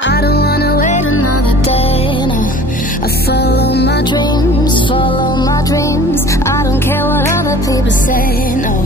I don't wanna wait another day. No, I follow my dreams, follow my dreams. I don't care what other people say. No,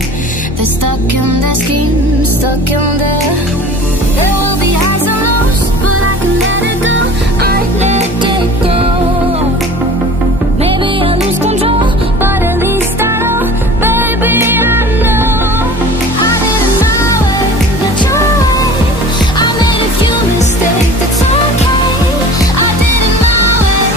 they're stuck in their schemes, stuck in their.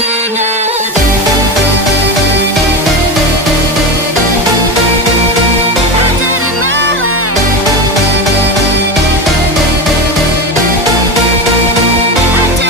Your